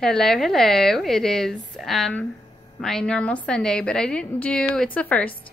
Hello, hello. It is um, my normal Sunday, but I didn't do, it's the first,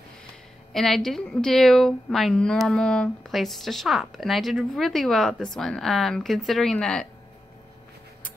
and I didn't do my normal place to shop. And I did really well at this one, um, considering that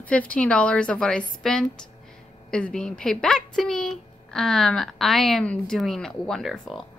$15 of what I spent is being paid back to me. Um, I am doing wonderful.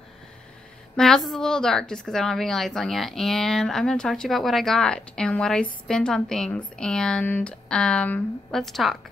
My house is a little dark just because I don't have any lights on yet. And I'm going to talk to you about what I got and what I spent on things. And um, let's talk.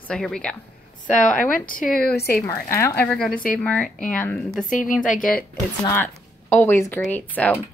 So here we go. So I went to Save Mart. I don't ever go to Save Mart. And the savings I get, it's not always great. So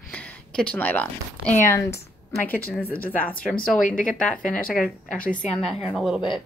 kitchen light on. And my kitchen is a disaster. I'm still waiting to get that finished. I got to actually sand that here in a little bit.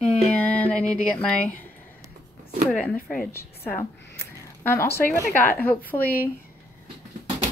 And I need to get my soda in the fridge. So um, I'll show you what I got. Hopefully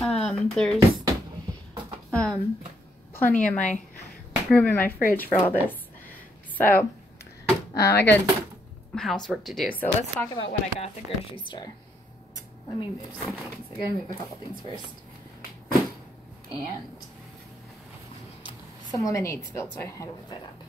um, there's um, plenty of my room in my fridge for all this. So um, I got housework to do. So let's talk about what I got at the grocery store. Let me move some things. I gotta move a couple things first. And some lemonade spilled, so I had to whip that up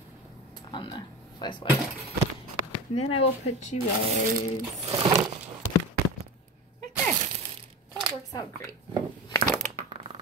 on the flash wipe. And then I will put you guys out great.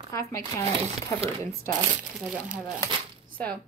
Half my counter is covered in stuff because I don't have a... So,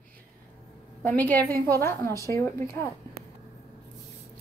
let me get everything pulled out and I'll show you what we got.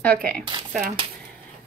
Okay, so, I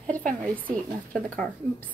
had to find my receipt after the car. Oops.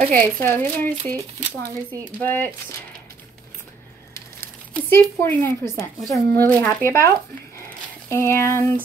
Okay, so here's my receipt. It's a long receipt, but I saved 49%, which I'm really happy about. And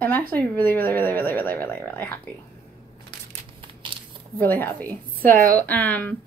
I'm actually really, really, really, really, really, really, really happy really happy. So, um,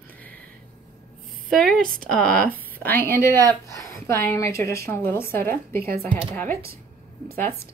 first off, I ended up buying my traditional little soda because I had to have it. obsessed.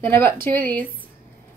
Then I bought two of these.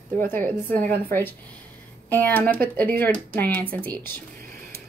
They're both, this is going to go in the fridge. And I'm going to put, these are 99 cents each.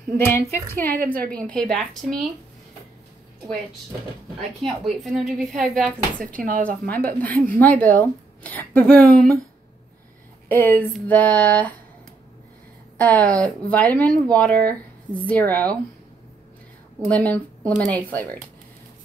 Then 15 items are being paid back to me, which I can't wait for them to be paid back because it's $15 off my, my, my bill. Boom! Is the uh, vitamin water zero lemon lemonade flavored.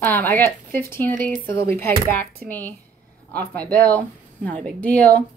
Um, I got 15 of these, so they'll be pegged back to me off my bill. Not a big deal.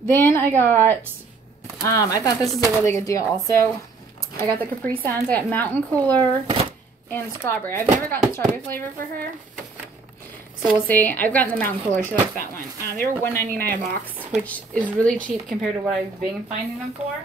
Then I got, um, I thought this was a really good deal also. I got the Capri Suns. I got Mountain Cooler and strawberry. I've never gotten strawberry flavor for her. So we'll see. I've gotten the Mountain Cooler. She likes that one. Uh, they were $1.99 a box, which is really cheap compared to what I've been finding them for.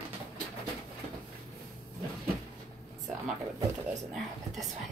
So I'm not going to put both of those in there. I'll put this one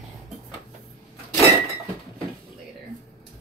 later.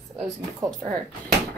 So those can be cold for her.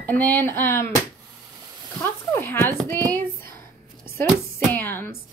And then um, Costco has these. So does Sam's.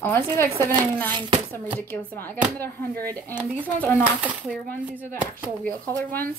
I want to say like $7.99 for some ridiculous amount. I got another 100 and these ones are not the clear ones. These are the actual real colored ones.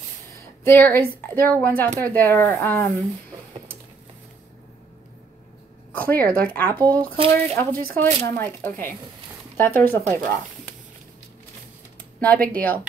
There is there are ones out there that are um, clear, They're like apple colored, apple juice colored, and I'm like, okay, that throws the flavor off. Not a big deal.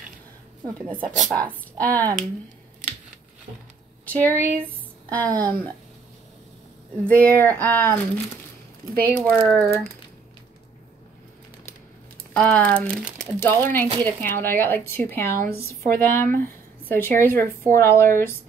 Open this up real fast. Um, cherries, um, they're, um, they were, um, $1.98 a pound. I got like two pounds for them. So cherries were $4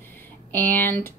and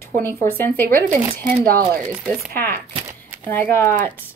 24 cents. They would have been $10 this pack. And I got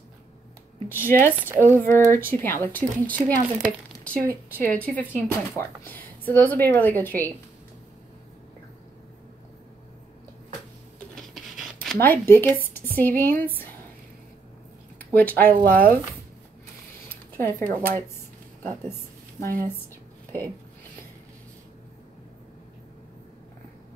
just over two pounds, like two, two pounds and 50, two, two, 215.4. So those will be a really good treat. My biggest savings, which I love, I'm trying to figure out why it's got this minus pay.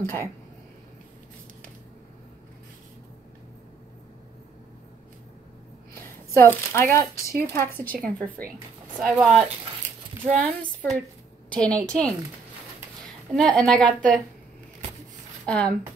Okay. So I got two packs of chicken for free. So I bought drums for 10.18. And, and I got the, um,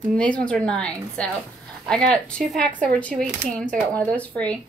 these ones are nine. So I got two packs that were 2.18. So I got one of those free.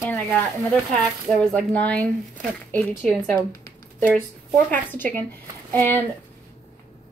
And I got another pack that was like 9.82. And so there's four packs of chicken. And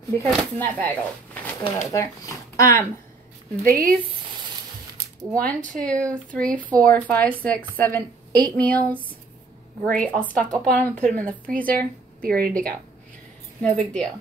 because it's in that bag, I'll put that there. Um, these one, two, three, four, five, six, seven, eight meals great. I'll stock up on them and put them in the freezer. Be ready to go. No big deal.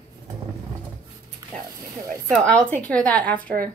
That was me. So I'll take care of that after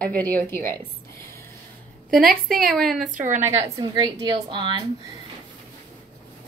I video with you guys. The next thing I went in the store and I got some great deals on,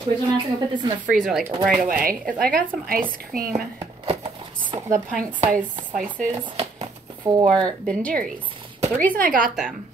which I'm not going to put this in the freezer like right away, is I got some ice cream, the pint size slices for Ben Jerry's. The reason I got them,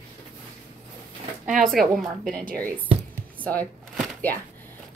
and I also got one more Ben & Jerry's. So I, yeah.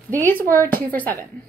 These were two for seven.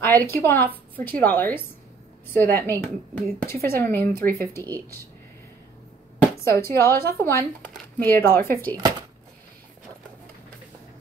I had a coupon off for $2. So that made, two for seven made them 350 each. So $2 off the one, made a dollar fifty.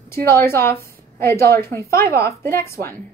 Two dollars off, a dollar twenty-five off the next one.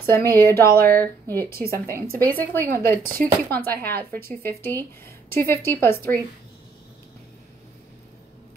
So I made it a dollar, made it two something. So basically, the two coupons I had for two fifty, two fifty plus three,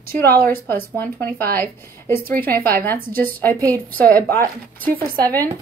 two dollars plus one twenty-five is three twenty-five. That's just I paid. So I bought two for seven,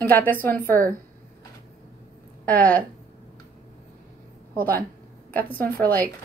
and got this one for. Uh. Hold on, got this one for like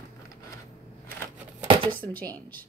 just some change.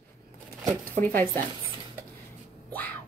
Like 25 cents. Wow.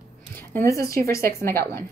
And this is two for six and I got one.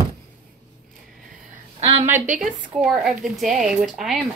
Um, my biggest score of the day, which I am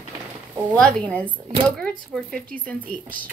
loving, is yogurts were 50 cents each.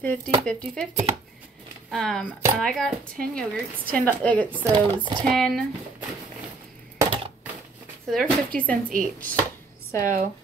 50, 50, 50. Um, and I got 10 yogurts. 10, uh, so it was 10. So they were 50 cents each. So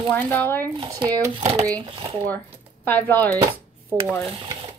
one dollar, two, three, four, five dollars for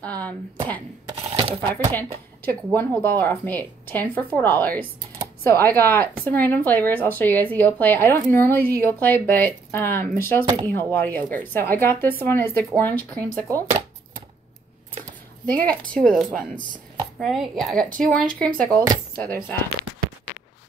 um, ten. So five for ten. Took one whole dollar off me. Ten for four dollars. So I got some random flavors. I'll show you guys the Yoplait. I don't normally do Yoplait, but um, Michelle's been eating a lot of yogurt. So I got this one is the orange creamsicle. I think I got two of those ones, right? Yeah, I got two orange creamsicles. So there's that.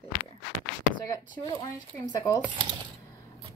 So I got two of the orange creamsicles.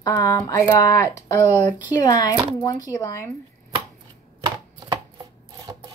Um, I got a key lime, one key lime.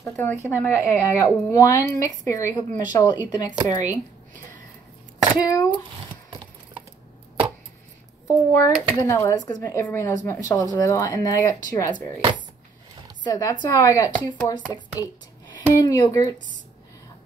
That's the only key lime I got. Yeah, I got one mixed berry. Hoping Michelle will eat the mixed berry. Two, four vanillas because everybody knows Michelle loves vanilla. And then I got two raspberries. So that's how I got two, four, six, eight, ten yogurts.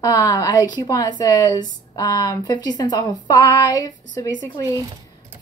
Um, I had a coupon that says um, 50 cents off of five. So basically,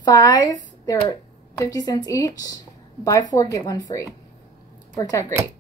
five, they're 50 cents each. Buy four, get one free. Worked out great.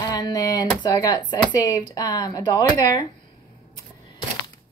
And then, so I got, I saved um, a dollar there.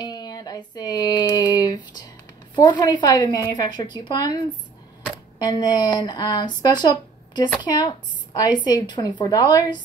And I saved 425 in manufacturer coupons. And then um, special discounts, I saved $24.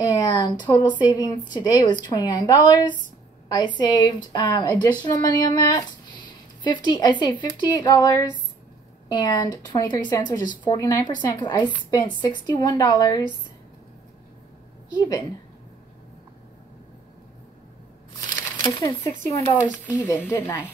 And total savings today was $29. I saved um, additional money on that 50 I saved $58 and 23 cents, which is 49% because I spent $61 even. I spent $61 even, didn't I?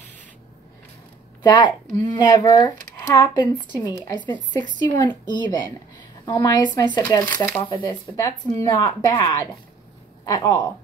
That never happens to me. I spent 61 even. I'll minus my stepdad's stuff off of this, but that's not bad at all.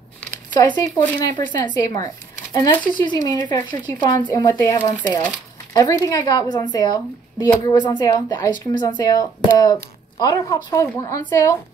So I saved 49% Save Mart. And that's just using manufacturer coupons and what they have on sale. Everything I got was on sale. The yogurt was on sale. The ice cream was on sale. The Otter Pops probably weren't on sale,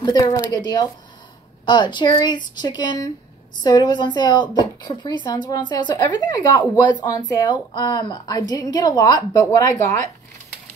but they were a really good deal. Uh, cherries, chicken, soda was on sale. The Capri Suns were on sale. So everything I got was on sale. Um, I didn't get a lot, but what I got,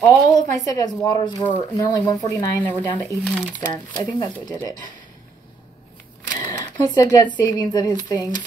all of my stepdad's waters were normally 149 They were down to 89 cents. I think that's what did it. My stepdad's savings of his things.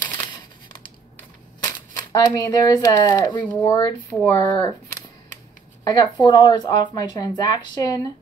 I mean, there is a reward for, I got $4 off my transaction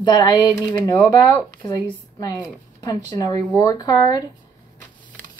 that I didn't even know about because I used my punch in a reward card.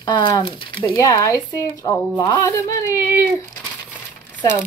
Um, but yeah, I saved a lot of money. So,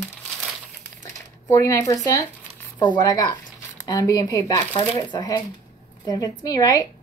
49% for what I got. And I'm being paid back part of it, so hey, benefits me, right?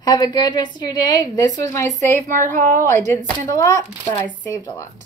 Have a good rest of your day. This was my Save Mart haul. I didn't spend a lot, but I saved a lot.